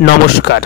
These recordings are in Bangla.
নমস্কার।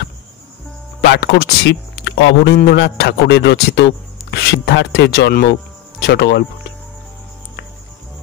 পাঠ করছি অবনীন্দ্রনাথ ঠাকুরের রচিত সিদ্ধার্থের জন্ম ছোট গল্পটি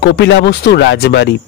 কপিলাবস্তু রাজবাড়ি।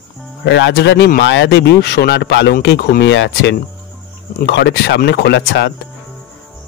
রাজরানী মায়াদেবী সোনার পালঙ্কে ঘুমিয়ে আছেন। ঘরের সামনে খোলা ছাদ।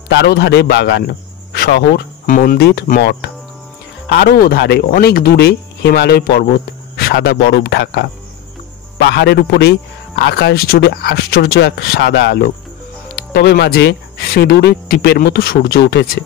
তারও ধারে বাগান। শহর, মন্দির, মঠ। আরও ধারে অনেক দূরে হিমালয় পর্বত, সাদা বরফ ঢাকা। পাহাড়ের উপরে আকাশ জুড়ে আশ্চর্য এক সাদা আলো। তবে মাঝে সিঁদুরের টিপের মতো সূর্য উঠেছে।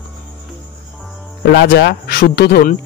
রাজা শুদ্ধধন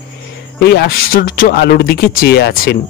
এই আশ্চর্য আলোর দিকে চেয়ে আছেন।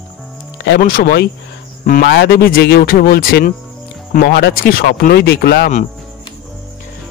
এমন সময় মায়াদেবী জেগে উঠে বলছেন, মহারাজ কি স্বপ্নই দেখলাম?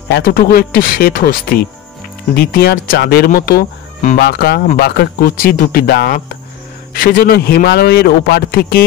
এতটুকু একটি শ্বেত হস্তি, দ্বিতীয়ার চাঁদের মতো বাঁকা বাঁকা কুচি দুটি দাঁত সেজন্য হিমালয়ের ওপার থেকে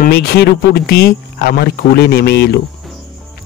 মেঘের উপর দিয়ে আমার কোলে নেমে এলো।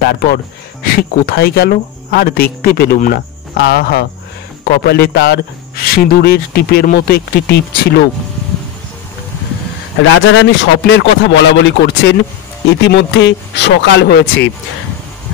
তারপর সে কোথায় গেল আর দেখতে পেলুম না। আহা, কপালে তার সিঁদুরের টিপের মতো একটি টিপ ছিল। রাজা রানী স্বপ্নের কথা বলা বলি করছেন, ইতিমধ্যে সকাল হয়েছে।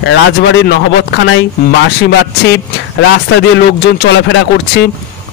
রাজবাড়ির নহবতখানায় বাঁশি বাজছে রাস্তা দিয়ে লোকজন চলাফেরা করছে,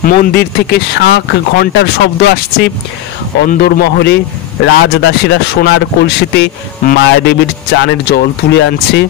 মন্দির থেকে শাঁখ ঘণ্টার শব্দ আসছে। অন্দরমহলে রাজদাসীরা সোনার কলসিতে মায়াদেবীর চানের জল তুলে আনছে।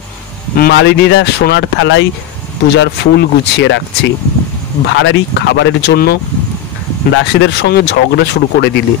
মালিনীরা সোনার থালায় পূজার ফুল গুছিয়ে রাখছে। ভাড়ারি খাবারের জন্য দাসীদের সঙ্গে ঝগড়া শুরু করে দিলে।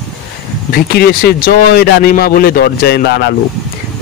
ভিকির এসে, জয় রানীমা বলে দরজায় দাঁড়াল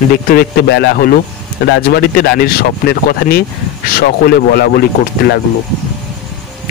দেখতে দেখতে বেলা হলো। রাজবাড়িতে রানীর স্বপ্নের কথা নিয়ে সকলে বলা বলি করতে লাগল।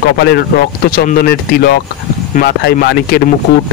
কপালের রক্তচন্দনের তিলক, মাথায় মানিকের মুকুট,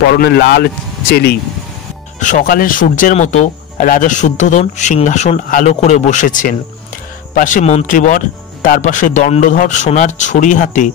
পরনে লাল চেলি। সকালের সূর্যের মতো রাজা শুদ্ধোধন সিংহাসন আলো করে বসেছেন। পাশে মন্ত্রীবর, তার পাশে দণ্ডধর সোনার ছুরি হাতে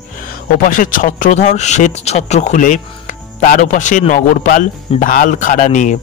ওপাশে ছত্রধর শ্বেত ছত্র খুলে, তার ওপাশে নগরপাল ঢাল খাড়া নিয়ে।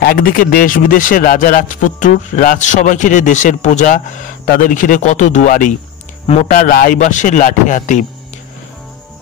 একদিকে দেশ বিদেশের রাজা রাজপুত্রর রাজসভা ঘিরে দেশের প্রজা, তাদের ঘিরে কত দুয়ারি, মোটা রায়বাসের লাঠি হাতে।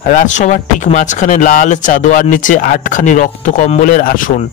রাজসভার ঠিক মাঝখানে লাল চাদোয়ার নিচে আটখানি রক্ত কম্বলের আসন।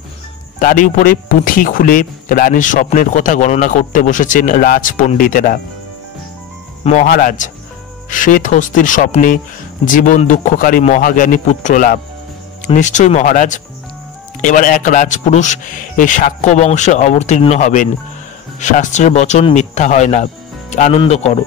তারই উপরে পুঁথি খুলে রানীর স্বপ্নের কথা গণনা করতে বসেছেন রাজ পণ্ডিতেরা মহারাজ, শ্বেত হস্তির স্বপ্নে জীবন দুঃখকারী মহাজ্ঞানী পুত্র লাভ নিশ্চয় মহারাজ, এবার এক রাজপুরুষ এই সাক্ষ্য বংশে অবতীর্ণ হবেন। শাস্ত্রের বচন মিথ্যা হয় না। আনন্দ করো।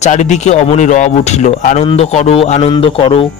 চারিদিকে অমনি রব উঠিল। আনন্দ করো আনন্দ করো।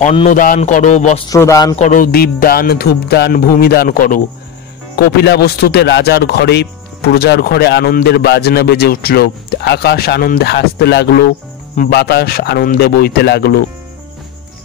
অন্নদান করো, বস্ত্রদান করো, দীপদান, ধূপদান, ভূমিদান করো। কপিলা বস্তুতে রাজার ঘরে, প্রজার ঘরে আনন্দের বাজনা বেজে উঠল। আকাশ আনন্দে হাসতে লাগল, বাতাস আনন্দে বইতে লাগল।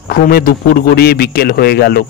ক্রমে দুপুর গড়িয়ে বিকেল হয়ে গেল।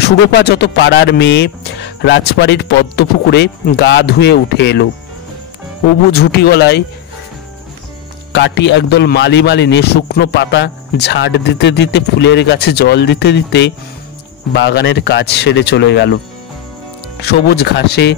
সুরপা যত পাড়ার মেয়ে, রাজবাড়ির পদ্মপুকুরে গা ধুয়ে উঠে এলো। উবু ঝুটি গলায় কাটি একদল মালি মালিনী শুকনো পাতা ঝাড় দিতে দিতে, ফুলের গাছে জল দিতে দিতে বাগানের কাজ সেরে চলে গেল। সবুজ ঘাসে,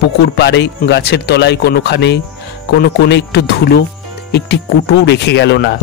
পুকুর পাড়ে, গাছের তলায় কোনোখানে, কোনো কোণে একটু ধুলো, একটি কুটো রেখে গেল না।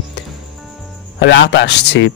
রাত আসছে।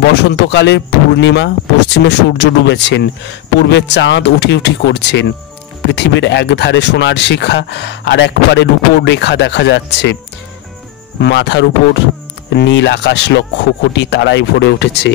বসন্তকালের পূর্ণিমা, পশ্চিমে সূর্য ডুবেছেন, পূর্বে চাঁদ উঠি উঠি করছেন। পৃথিবীর একধারে সোনার শিখা আর এক পারে রূপোর রেখা দেখা যাচ্ছে। মাথার উপর নীল আকাশ লক্ষ কোটি তারাই ভরে উঠেছে,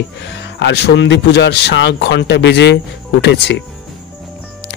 আর সন্ধি পূজার শাঁখ ঘণ্টা বেজে উঠেছে।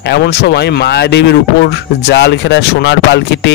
এমন সময় মায়াদেবীর উপর জাল ঘেরা সোনার পালকিতে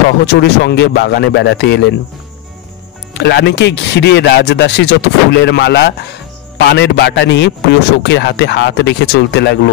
সহচরী সঙ্গে বাগানে বেড়াতে এলেন। রানীকে ঘিরে রাজদাসী যত ফুলের মালা, পানের বাটা নিয়ে প্রিয় সখীর হাতে হাত রেখে চলতে লাগল।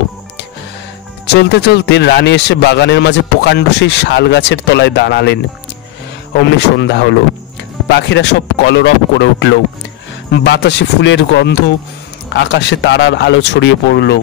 চলতে চলতে রানী এসে বাগানের মাঝে প্রকাণ্ড সেই শাল গাছের তলায় দাঁড়ালেন। অমনি সন্ধ্যা হলো। পাখিরা সব কলরব করে উঠল। বাতাসে ফুলের গন্ধ, আকাশে তারার আলো ছড়িয়ে পড়ল।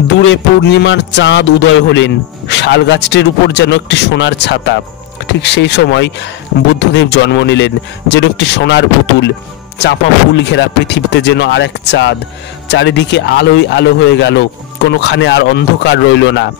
দূরে পূর্ণিমার চাঁদ উদয় হলেন। শাল গাছটির উপর যেন একটি সোনার ছাতা। ঠিক সেই সময় বুদ্ধদেব জন্ম নিলেন, যেন একটি সোনার পুতুল। চাপা ফুল ঘেরা পৃথিবীতে যেন আর এক চাঁদ। চারিদিকে আলোয় আলো হয়ে গেল। কোনোখানে আর অন্ধকার রইল না।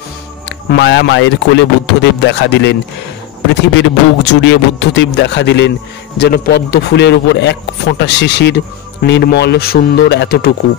মায়া মায়ের কোলে বুদ্ধদেব দেখা দিলেন। পৃথিবীর বুক জুড়িয়ে বুদ্ধদেব দেখা দিলেন, যেন পদ্ম ফুলের উপর এক ফোঁটা শিশির নির্মল, সুন্দর এতটুকু।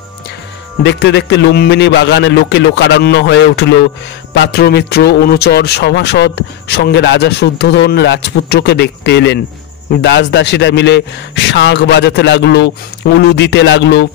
দেখতে দেখতে লুম্বিনী বাগানে লোকে লোকারণ্য হয়ে উঠল। পাত্রমিত্র, অনুচর, সভাসদ, সঙ্গে রাজা শুদ্ধোধন রাজপুত্রকে দেখতে এলেন। দাস দাসীরা মিলে শাঁখ বাজাতে লাগল, উলু দিতে লাগল।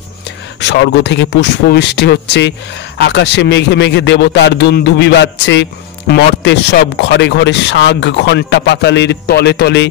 স্বর্গ থেকে পুষ্পবৃষ্টি হচ্ছে, আকাশে মেঘে মেঘে দেবতার দুন্দুবি বাজছে মর্তের সব ঘরে ঘরে শাঁখ ঘণ্টা পাতালের তলে তলে,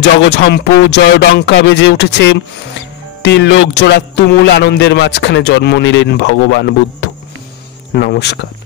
জগঝম্প, জয়ডঙ্কা বেজে উঠেছে। তিন লোক জোড়া তুমুল আনন্দের মাঝখানে জন্ম নিলেন ভগবান বুদ্ধ। নমস্কার।